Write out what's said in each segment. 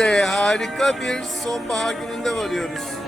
Rize'ye harika bir sonbahar gününde varıyoruz.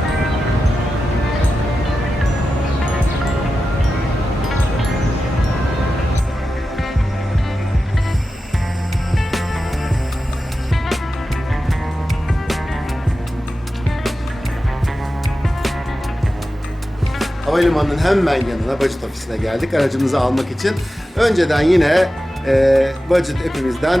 Havalimanının hemen yanına budget ofisine geldik aracımızı almak için. Önceden yine e, budget app'imizden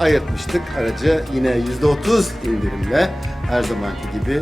ayırtmıştık aracı yine %30 indirimle her zamanki gibi.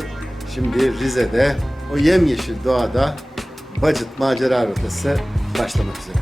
Şimdi Rize'de o yemyeşil doğada budget macera rotası başlamak üzere.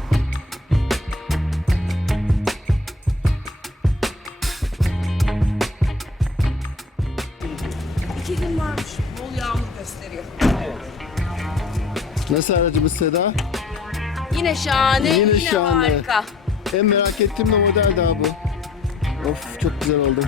İki gün varmış. Bol yağmur gösteriyor. Nasıl aracımız Seda? Yine şahane, Yine yine, şahane. harika. En merak ettiğim de model daha bu. Of çok güzel oldu.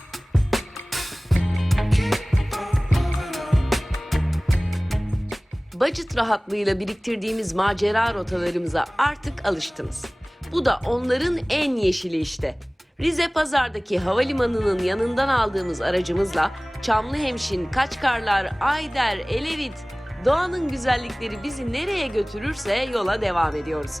Budget rahatlığıyla biriktirdiğimiz macera rotalarımıza artık alıştınız. Bu da onların en yeşili işte. Rize Pazar'daki havalimanının yanından aldığımız aracımızla Çamlıhemşin, Kaçkarlar, Ayder, Elevit, doğanın güzellikleri bizi nereye götürürse yola devam ediyoruz.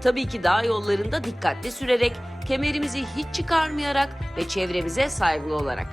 Tabii ki dağ yollarında dikkatli sürerek, kemerimizi hiç çıkarmayarak ve çevremize saygılı olarak.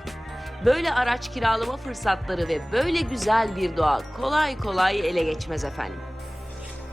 Böyle araç kiralama fırsatları ve böyle güzel bir doğa kolay kolay ele geçmez efendim.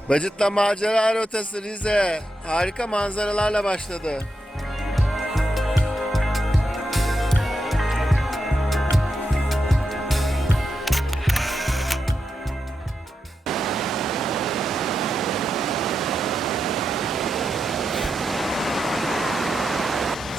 Budget'la macera rotası Rize. Harika manzaralarla başladı.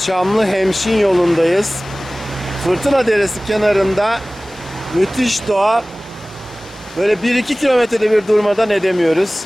Çamlı Hemşin yolundayız. Fırtına Deresi kenarında müthiş doğa. Böyle 1-2 kilometrede bir durmadan edemiyoruz.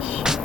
peace.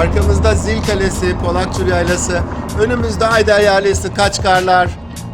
Arkamızda Zil Kalesi, Polakçur Yaylası, önümüzde Ayder Yaylası, Kaçkarlar,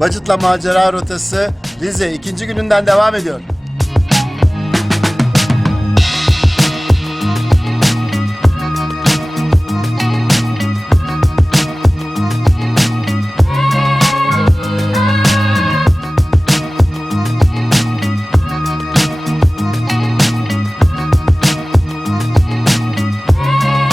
Bacıtla Macera Rotası, Rize ikinci gününden devam ediyor.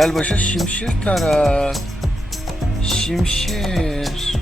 Kelbaşı Şimşir Tarak. Şimşir.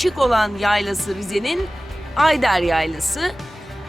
Açık olan yaylası Rize'nin Ayder Yaylası.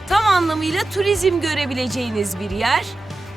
Tam anlamıyla turizm görebileceğiniz bir yer.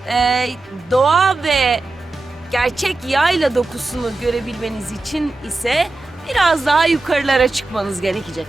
Ee, doğa ve gerçek yayla dokusunu görebilmeniz için ise biraz daha yukarılara çıkmanız gerekecek.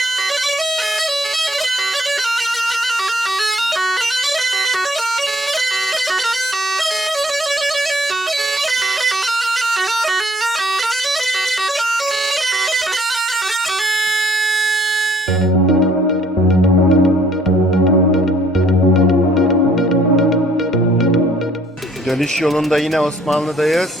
Dönüş yolunda yine Osmanlı'dayız.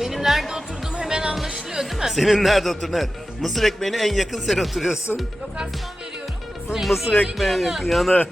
Benim nerede oturduğum hemen anlaşılıyor değil mi? Senin nerede oturun? Evet. Mısır ekmeğine en yakın sen oturuyorsun. Lokasyon veriyorum. Mısır ekmeği yanı. yanı.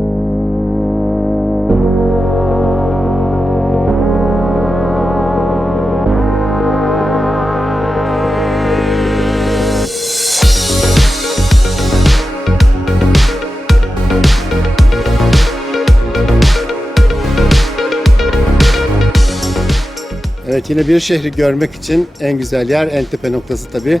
Evet yine bir şehri görmek için en güzel yer, en tepe noktası tabi.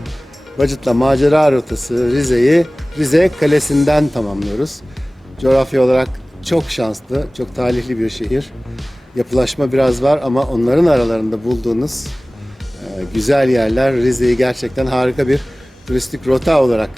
Bacıt'la macera rotası Rize'yi Rize Kalesi'nden tamamlıyoruz. Coğrafya olarak çok şanslı, çok talihli bir şehir. Yapılaşma biraz var ama onların aralarında bulduğunuz e, güzel yerler Rize'yi gerçekten harika bir turistik rota olarak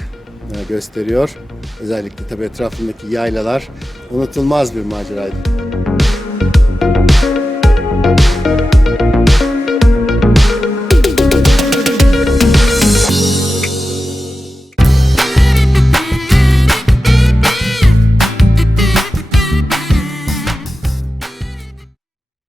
e, gösteriyor. Özellikle tabi etrafındaki yaylalar unutulmaz bir maceraydı.